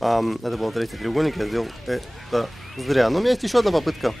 Ам, это был третий треугольник, я сделал это зря. Но у меня есть еще одна попытка.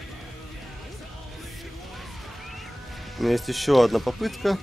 У меня есть еще одна попытка.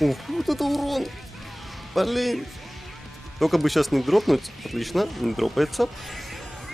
Ух, вот это урон. Блин. Только бы сейчас не дропнуть. Отлично, не дропается.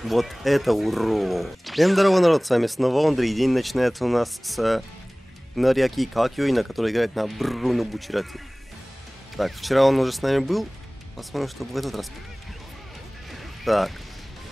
Вот это урон. Всем народ, с вами снова Андрей. День начинается у нас с Наряки Какиоина, который играет на Бруно Бучерати. Так, вчера он уже с нами был. Посмотрим, что в этот раз. Так,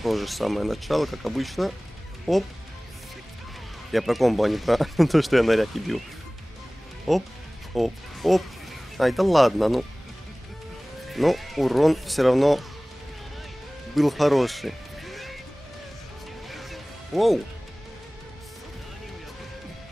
то же самое начало, как обычно. Оп. Я про комбо, а не про то, что я наряки бью. Оп, оп, оп. Ай, да ладно, ну. Но урон все равно был хороший. Воу.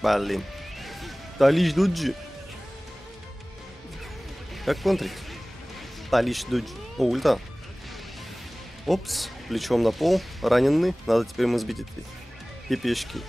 Блин. Талиш Дуджи. Как контрить? Дуджи. О, ульта. Опс. Плечом на пол. Раненый. Надо теперь ему сбить эти пипешки.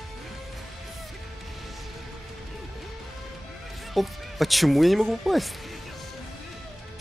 Оп. Почему я не могу попасть?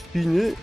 Спине.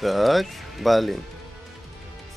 Так, блин.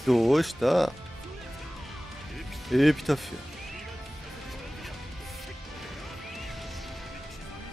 Дождь, да. Эпитофия.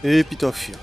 Эпитофия.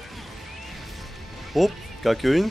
Оп, как юнь.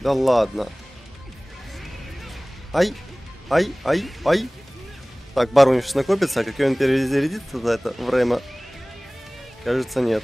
Да ладно. Ай, ай, ай, ай. Так, бар у него сейчас накопится, а как он перезарядится за это время? Кажется, нет.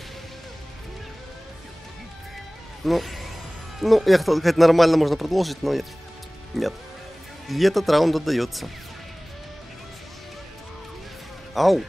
Ну, ну, я хотел сказать, нормально можно продолжить, но нет. Нет. И этот раунд отдается. Ау.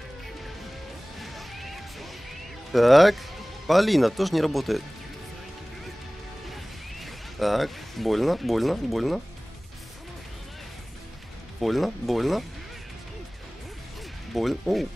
Так. Полина тоже не работает. Так. Больно, больно, больно. Больно, больно. Больно. Оу.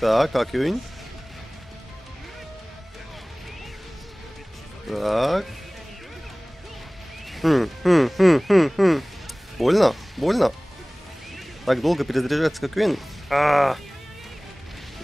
Так, как Юнь? Так. Хм, хм, хм, хм, хм. Больно? Больно? Так долго перезаряжается, как Вин? А,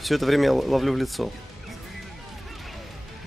Все это время ловлю в лицо.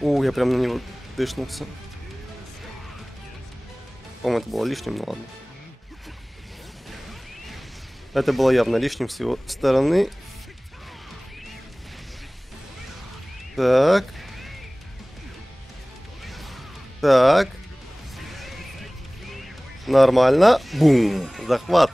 У, я прям на него дышнулся. По-моему, это было лишним, ну ладно. Это было явно лишним с его стороны. Так. Так. Нормально. Бум. Захват.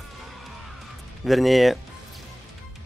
Вернее,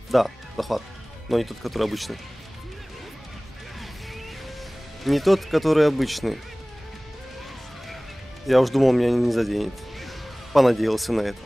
да, захват. Но не тот, который обычный. Не тот, который обычный. Я уж думал, меня не заденет. Понадеялся на это.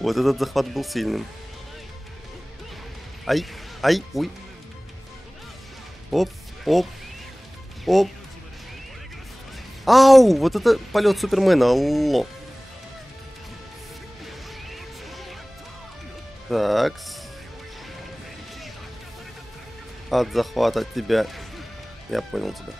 Вот этот захват был сильным. Ай, ай, уй. Оп, оп, оп. Ау, вот это полет Супермена, алло. Так. От захвата тебя. Я понял тебя.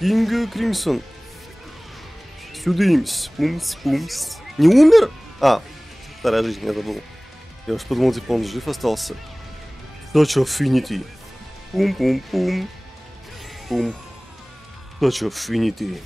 Инга Кримсон. Сюдымс. Пумс, пумс. Не умер? А, вторая жизнь, я забыл. Я уж подумал, типа он жив остался. Touch Affinity. Пум-пум-пум. Пум. Touch Affinity.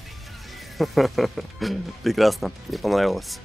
Прекрасно, мне понравилось.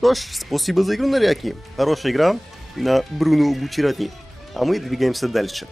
Что ж, спасибо за игру, Наряки. Хорошая игра на Бруно Бучерати. А мы двигаемся дальше.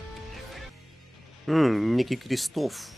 Ммм, некий крестов.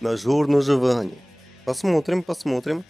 Ножор наживания. Посмотрим, посмотрим.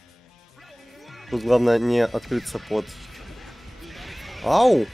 Тут главное не открыться под... Ау!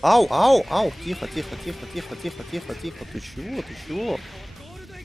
Ау, ау, ау! Тихо, тихо, тихо, тихо, тихо, тихо, тихо. Ты чего, ты чего?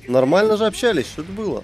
Нормально же общались, что это было?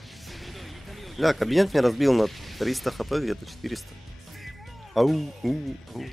Бля, кабинет меня разбил на 300 хп, где-то 400. Ау, у, у.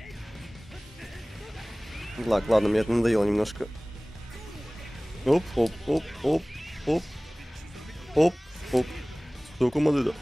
Так, ладно, мне это надоело немножко. Оп, оп, оп, оп, оп. Оп, оп. Столько модель.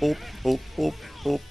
Оп, оп, оп, оп.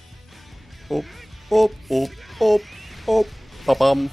Оп, оп, оп, оп, оп. Папам.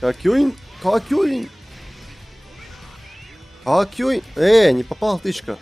Какюин, какюин. Какюин. Э, не попал тычка.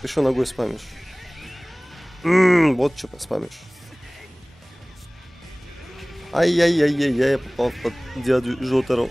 Ты что ногой спамишь? Ммм, вот что поспамишь. Ай-яй-яй-яй, я попал под дядю Жотеру.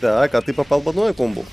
Так, а ты попал в одной комбу?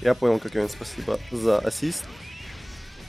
Я понял, как Кевин, спасибо за ассист.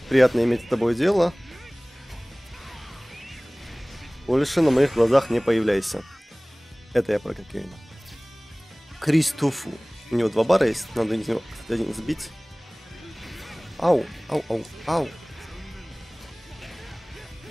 Приятно иметь с тобой дело. Больше на моих глазах не появляйся. Это я про Кокейна. Кристофу. У него два бара есть, надо из него, один сбить. Ау, ау, ау, ау.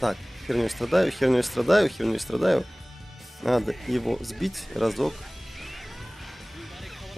Так, херню страдаю, херню страдаю, херню страдаю. Надо его сбить разок.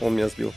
Он меня сбил.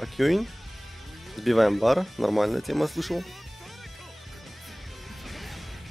Акюинь. Сбиваем бар. Нормальная тема, слышал.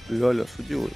Ляля, что делает?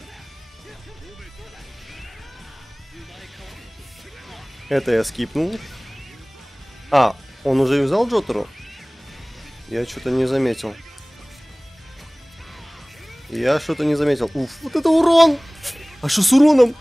Это я скипнул. А, он уже юзал Джотеру? Я что-то не заметил. Я что-то не заметил. Уф, вот это урон! А что с уроном?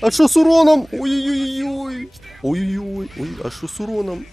А что с уроном? Ой-ой-ой-ой. Ой-ой-ой. Ой, а что с уроном?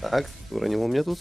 Так, уронил меня тут.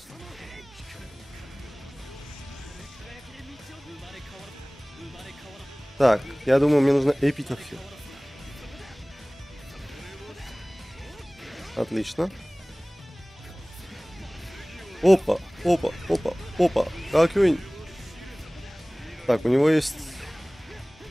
Так, я думаю, мне нужно эпитофью. Отлично. Опа, опа, опа, опа. Какой... Так, у него есть...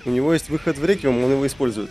У него есть выход в реквием, он его использует.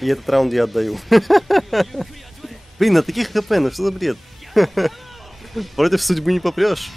И этот раунд я отдаю. Блин, на таких хп, ну что за бред? Против судьбы не попрешь.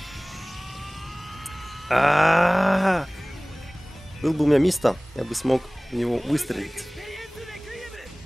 А Был бы у меня миста, я бы смог в него выстрелить.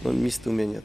Но миста у меня нет.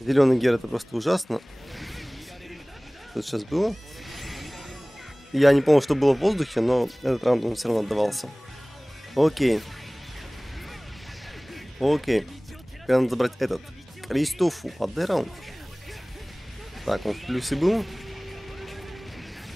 Зеленый гер это просто ужасно. Что сейчас было? Я не помню, что было в воздухе, но этот раунд он все равно отдавался. Окей. Окей. Теперь надо забрать этот. Кристофу. Отдай раунд. Так, он в плюсе был.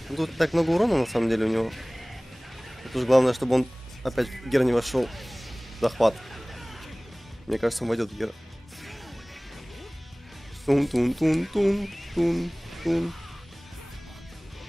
Ну, тут так много урона на самом деле у него. Тут же главное, чтобы он опять Гер не вошел. Захват. Мне кажется, он войдет Гер. Тун-тун-тун-тун-тун-тун.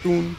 Тун.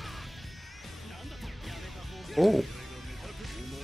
Оу.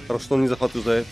Хорошо, что он не захватывает.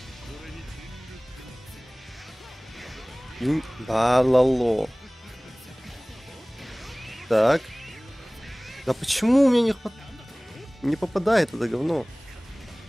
Да, лало. Так. Да почему у меня не хватает? Не попадает это говно.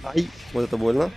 Ай, вот это больно.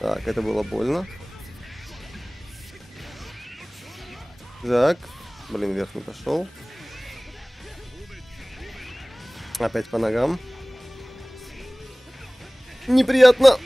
Так, это было больно. Так. Блин, вверх не пошел. Опять по ногам. Неприятно.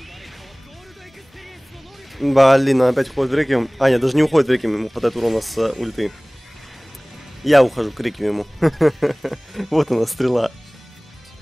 Блин, он опять уходит в реквием. А, нет, даже не уходит в реквием, ему хватает урона с uh, ульты. Я ухожу к реквиему. вот она, стрела.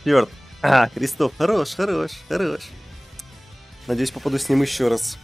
Черт. А, Кристоф, хорош, хорош, хорош. Надеюсь, попаду с ним еще раз.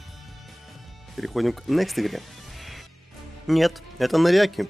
Переходим к next игре. Нет, это Наряки.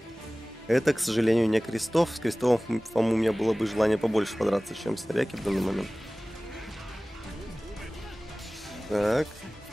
Это, к сожалению, не Крестов. С Крестовым, у меня было бы желание побольше подраться, чем с Наряки в данный момент. Так.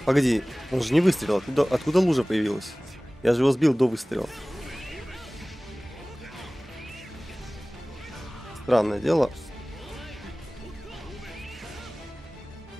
Погоди, он же не выстрелил. Откуда, откуда лужа появилась? Я же его сбил до выстрела. Странное дело.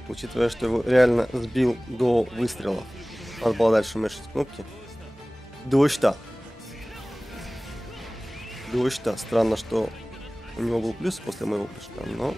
Учитывая, что его реально сбил до выстрела. Надо было дальше мешать кнопки. Дождь-то. Дождь-то. Странно, что у него был плюс после моего прыжка, но...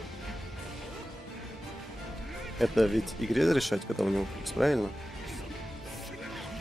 Это ведь игре решать, когда у него плюс, правильно?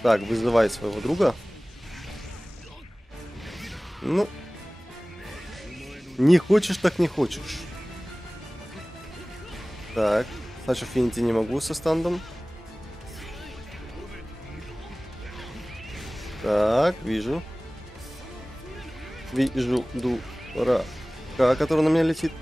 Так, вызывай своего друга. Ну. Не хочешь, так не хочешь. Так. Саша Финити не могу со стандом. Так, вижу. Вижу дурака, который на меня летит.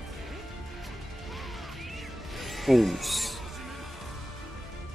Умс.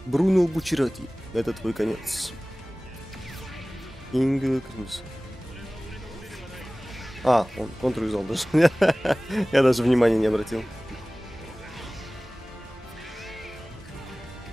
Бруно Бучерати. Это твой конец. Инга Крюс. А, он контур взял даже. Я даже внимания не обратил.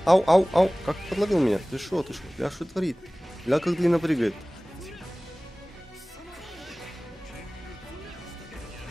Ау, ау, ау, как подловил меня? Ты шо, ты шо? Я что творит? Гля как длинно прыгает.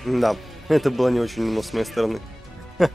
Да, это было не очень умно с моей стороны.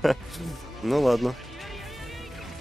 Ну ладно.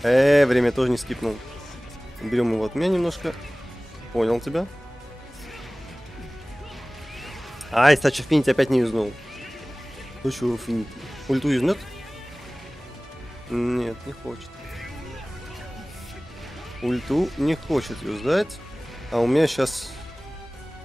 Э, время тоже не скипнул. Берем его от меня немножко. Понял тебя. Ай, Стач Афинити опять не юзнул. Хочу Афинити. Ульту юзнет? Нет, не хочет. Ульту не хочет юздать. А у меня сейчас...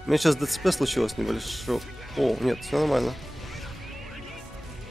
У меня сейчас ДЦП случилось небольшое. О, нет, все нормально.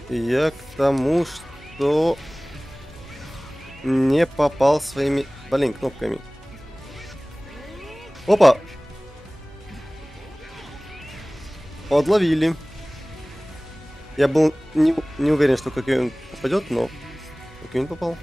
Я к тому, что не попал своими, блин, кнопками. Опа! Подловили. Я был не, не уверен, что какой попадет, но какой попал.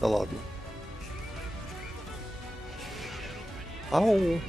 Да ладно. Ау.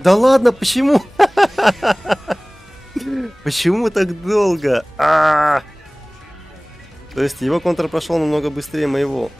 Да ладно, почему? Почему так долго? А -а -а. То есть его контр прошел намного быстрее моего.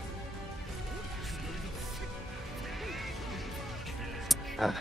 А.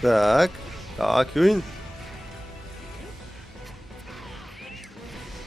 Так. Так, Юнь.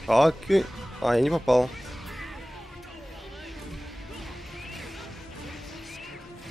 Так, Юнь. А, я не попал.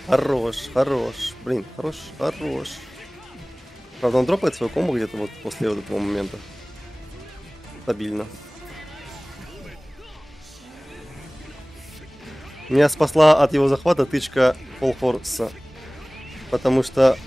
Хорош, хорош. Блин, хорош, хорош. Правда, он дропает свою комбо где-то вот после вот этого момента. Стабильно. Меня спасла от его захвата тычка Полфорса. Потому что...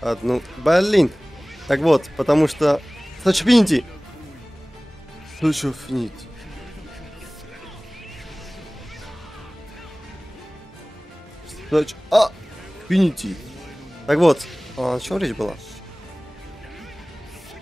Одну... Блин! Так вот, потому что... Сачпинти! Сачпинти. Значит, а, Финити. Так вот, а, о чем речь была?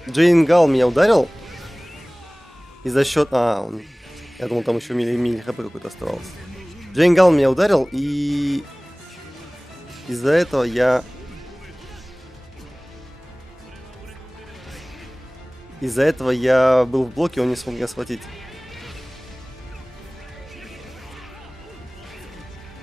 Джейн Гал меня ударил. И за счет... А, он... Я думал, там еще мили, мили хп какой-то оставался. Джейн Гал меня ударил, и... Из-за этого я... Из-за этого я был в блоке, он не смог меня схватить.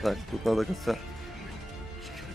Так, тут надо как-то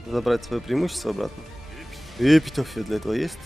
забрать свое преимущество обратно. Эпитофия для этого есть.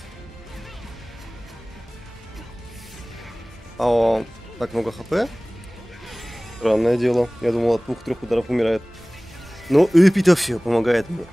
А так много хп. Странное дело. Я думал, от двух-трех ударов умирает. Ну, Эпитофия помогает мне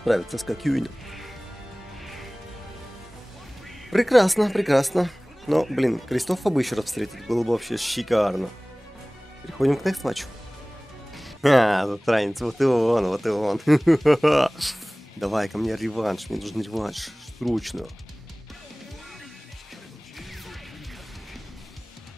справиться с Кокюинем. Прекрасно, прекрасно. Но, блин, Кристофа бы еще раз встретить было бы вообще шикарно. Переходим к next матчу. А, засранец, вот и он, вот и он. Давай ко мне реванш, мне нужен реванш. Срочно.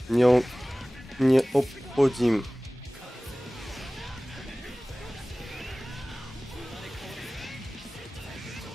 Не, не обходим.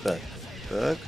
Так, так.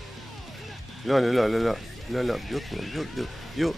Ля-ля-ля-ля-ля. Ля-ля, бьет меня, бьет, бьет, бьет.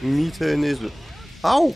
Митя внизу. Ау!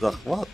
Захват.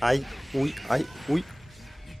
Ай, уй, ай, уй.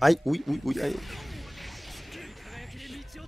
Ай, уй, уй, уй, ай.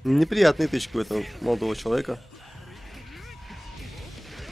Неприятные тычки у этого молодого человека.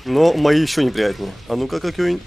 Но мои еще неприятнее. А ну-ка, какой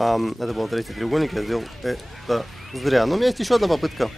А, это был третий треугольник, я сделал это зря. Но у меня есть еще одна попытка.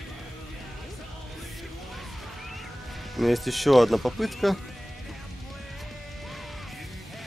У меня есть еще одна попытка.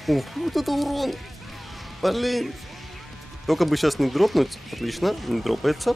Ух, вот это урон. Блин. Только бы сейчас не дропнуть. Отлично, не дропается.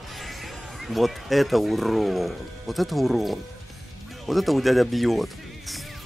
Вот это урон. Вот это урон. Вот это у дядя бьет.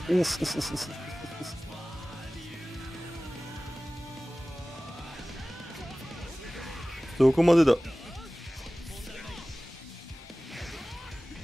Уф, уф, уф, уф. Столько моды, да.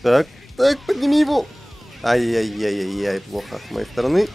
Так, так, подними его. Ай-яй-яй-яй, плохо с моей стороны.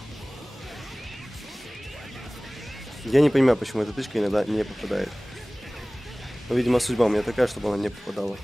Я не понимаю, почему эта тычка иногда не попадает. Но, видимо, судьба у меня такая, чтобы она не попадала.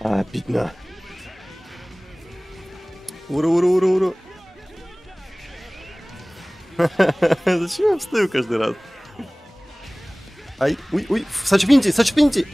А, обидно. Ура, ура, ура, ура. Зачем я встаю каждый раз? Ай, уй, уй, сачпиньте, сачпиньте.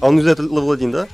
А он взял левел 1, да?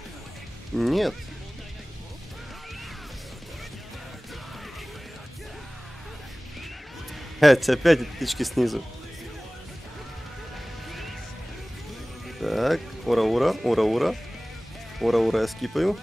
Нет. Опять, опять птички снизу. Так, ура-ура, ура-ура. Ура-ура, я скипаю.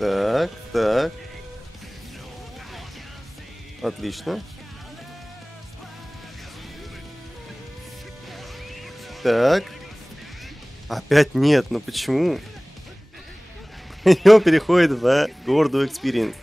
Так, так. Отлично. Так. Опять нет, ну почему? И он переходит в Gold Experience.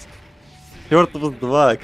Чертов 2.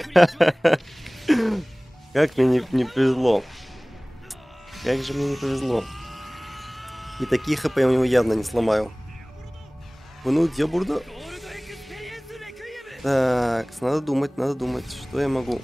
Как мне не, не повезло. Как же мне не повезло. И такие хп я у него явно не сломаю. Ну, где бурда? Так, надо думать, надо думать, что я могу.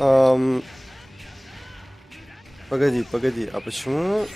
Эм... Погоди, погоди, а почему...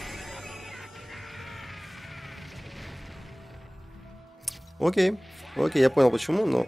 Окей, окей, я понял почему, но...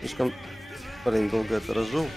Слишком, блин, долго это разжевывать.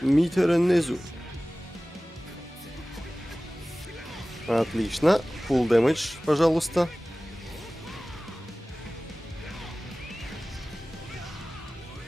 Митеренезу. Отлично. Full damage, пожалуйста.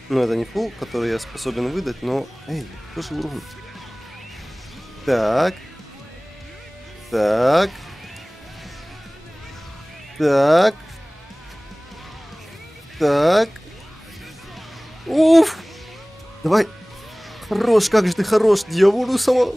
Ну, это не full, который я способен выдать, но... Эй, же урон? Так. Так. Так. Так. Уф! Давай. Хорош, как же ты хорош, дьяволу сама.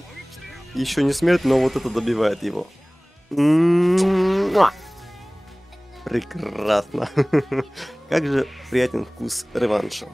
Еще не смерть, но вот это добивает его. Прекрасно. Как же приятен вкус реванша.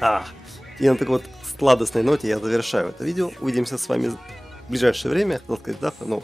А, и на такой вот сладостной ноте я завершаю это видео. Увидимся с вами в ближайшее время. Хотел сказать завтра, но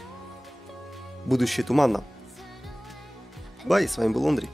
будущее туманно. Бай, с вами был Андрей.